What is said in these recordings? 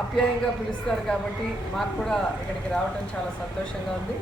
ఆప్యాయంగా పిలుస్తారు కాబట్టి మాకు కూడా ఇక్కడికి రావడం చాలా సంతోషంగా ఉంది.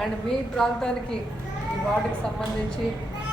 అండ్ మీ ప్రాంతానికి ఈ వార్డుకి సంబంధించి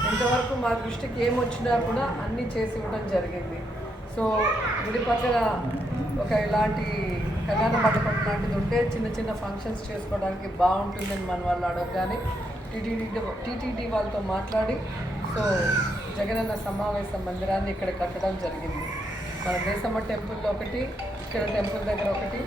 ఇంతవరకు మా దృష్టికి ఏమొచ్చినా కూడా అన్నీ చేసి ఇవ్వడం జరిగింది. సో గుడి పక్కన ఒక ఇలాంటి కళ్యాణ మండపం లాంటిది ఉంటే చిన్న చిన్న ఫంక్షన్స్ చేసుకోవడానికి బాగుంటుందని మన వాళ్ళు అడగగానే టీటీడీ టీటీడీ వాళ్ళతో మాట్లాడి సో జగనన్న సమావేశ మందిరాన్ని ఇక్కడ కట్టడం జరిగింది. మన దేశమ్మ టెంపుల్లో ఒకటి ఇక్కడ టెంపుల్ దగ్గర ఒకటి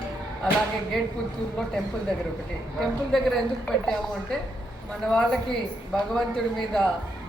అలాగే గేట్ పుత్తూరులో టెంపుల్ దగ్గర ఒకటి. టెంపుల్ దగ్గర ఎందుకు పెట్టాము అంటే మన వాళ్ళకి భగవంతుడి మీద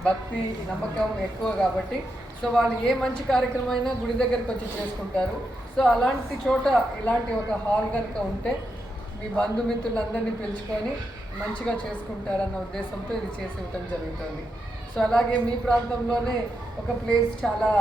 భక్తి నమ్మకం ఎక్కువ కాబట్టి సో వాళ్ళు ఏ మంచి కార్యక్రమం అయినా గుడి దగ్గరకు వచ్చి చేసుకుంటారు. సో అలాంటి చోట ఇలాంటి ఒక హాల్ కనుక ఉంటే మీ బంధుమిత్రులందరినీ పిలుచుకొని మంచిగా చేసుకుంటారన్న ఉద్దేశంతో ఇది చేసి ఇవ్వటం జరుగుతుంది. సో అలాగే మీ ప్రాంతంలోనే ఒక ప్లేస్ చాలా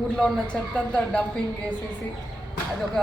ఊర్లో ఉన్న చెత్త అంతా డంపింగ్ వేసేసి అది ఒక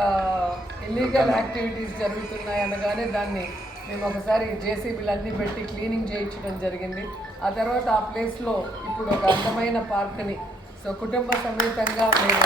ఇల్లీగల్ యాక్టివిటీస్ జరుగుతున్నాయి అనగానే దాన్ని మేము ఒకసారి జేసీబీలు అన్నీ పెట్టి క్లీనింగ్ చేయించడం జరిగింది. ఆ తర్వాత ఆ ప్లేస్లో ఇప్పుడు ఒక అందమైన పార్క్ని సో కుటుంబ సమేతంగా మేము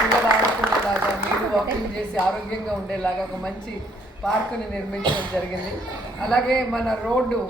పిల్లలు ఆడుకునేలాగా మీరు వాకింగ్ చేసి ఆరోగ్యంగా ఉండేలాగా ఒక మంచి పార్కుని నిర్మించడం జరిగింది. అలాగే మన రోడ్డు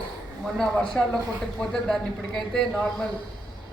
మొన్న వర్షాల్లో కొట్టుకుపోతే దాన్ని ఇప్పటికైతే నార్మల్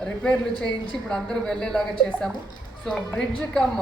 రిపేర్లు చేయించి ఇప్పుడు అందరూ వెళ్ళేలాగా చేశాము. సో బ్రిడ్జ్ కమ్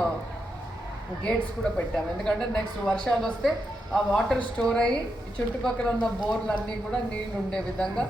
గేట్స్ కూడా పెట్టాము. ఎందుకంటే నెక్స్ట్ వర్షాలు వస్తే ఆ వాటర్ స్టోర్ అయ్యి చుట్టుపక్కల ఉన్న బోర్లన్నీ కూడా నీళ్ళు ఉండే విధంగా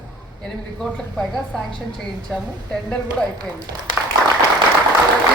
ఎనిమిది కోట్లకు పైగా శాంక్షన్ చేయించాము. టెండర్ కూడా అయిపోయింది.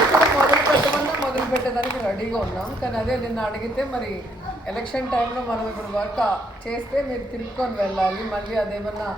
ఇప్పుడు మొదలు పెట్టమన్నా మొదలు పెట్టేదానికి రెడీగా ఉన్నాం కానీ అదే నిన్న అడిగితే మరి ఎలక్షన్ టైంలో మనం ఇప్పుడు వర్క్ చేస్తే మీరు తిరుక్కొని వెళ్ళాలి మళ్ళీ అదేమన్నా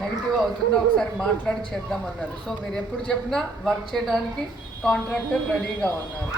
నెగిటివ్ అవుతుందో ఒకసారి మాట్లాడి చేద్దామన్నారు సో మీరు ఎప్పుడు చెప్పినా వర్క్ చేయడానికి కాంట్రాక్టర్ రెడీగా ఉన్నారు.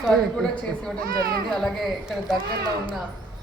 సో అది కూడా చేసి ఇవ్వడం జరిగింది. అలాగే ఇక్కడ దగ్గరలో ఉన్న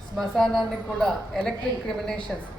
శ్మశానాన్ని కూడా ఎలక్ట్రిక్ క్రిమినేషన్స్.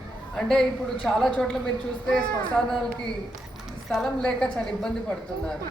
అంటే ఇప్పుడు చాలా చోట్ల మీరు చూస్తే శ్మశానాలకి స్థలం లేక చాలా ఇబ్బంది పడుతున్నారు.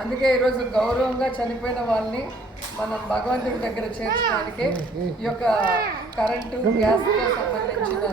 అందుకే ఈరోజు గౌరవంగా చనిపోయిన వాళ్ళని మనం భగవంతుడి దగ్గర చేర్చడానికి ఈ యొక్క కరెంటు గ్యాస్తో సంబంధించిన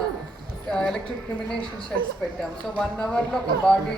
ఎలక్ట్రిక్ క్రిమినేషన్ షెడ్స్ పెట్టాం. సో వన్ అవర్లో ఒక బాడీ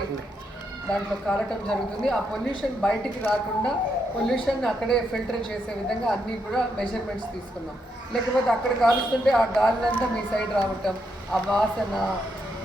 దాంట్లో కాలటం జరుగుతుంది. ఆ పొల్యూషన్ బయటికి రాకుండా పొల్యూషన్ అక్కడే ఫిల్టర్ చేసే విధంగా అన్నీ కూడా మెజర్మెంట్స్ తీసుకున్నాం. లేకపోతే అక్కడ కాలుస్తుంటే ఆ గాలినంతా మీ సైడ్ రావటం ఆ వాసన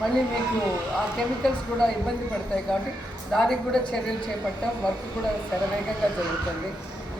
మళ్ళీ మీకు ఆ కెమికల్స్ కూడా ఇబ్బంది పడతాయి కాబట్టి దానికి కూడా చర్యలు చేపట్టాం. వర్క్ కూడా శరవేగంగా జరుగుతుంది.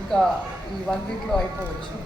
ఇంకా ఈ వన్ వీక్లో అయిపోవచ్చు.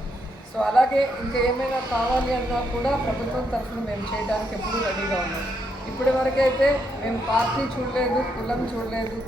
సో అలాగే ఇంకా ఏమైనా కావాలి అన్నా కూడా ప్రభుత్వం తరఫున మేము చేయడానికి ఎప్పుడూ రెడీగా ఉన్నాం. ఇప్పటి వరకైతే మేము పార్టీ చూడలేదు కులం చూడలేదు.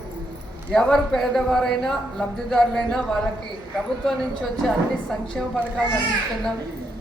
ఎవరు పేదవారైనా లబ్ధిదారులైనా వాళ్ళకి ప్రభుత్వం నుంచి వచ్చే అన్ని సంక్షేమ పథకాలు అందిస్తున్నాం.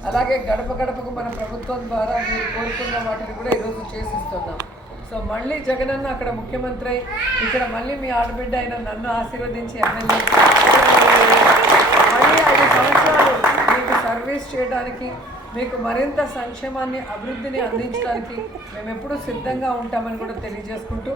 అలాగే గడప గడపకు మన ప్రభుత్వం ద్వారా మీరు కోరుకున్న వాటిని కూడా ఈరోజు చేసిస్తున్నాం. సో మళ్ళీ జగనన్న అక్కడ ముఖ్యమంత్రి ఇక్కడ మళ్ళీ మీ ఆడబిడ్డ అయిన నన్ను ఆశీర్వదించి ఎమ్మెల్యే. మళ్ళీ ఐదు సంవత్సరాలు మీకు సర్వీస్ చేయడానికి మీకు మరింత సంక్షేమాన్ని అభివృద్ధిని అందించడానికి మేము ఎప్పుడూ సిద్ధంగా ఉంటామని కూడా తెలియజేసుకుంటూ